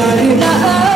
i love you.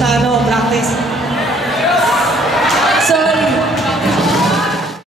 sano practice.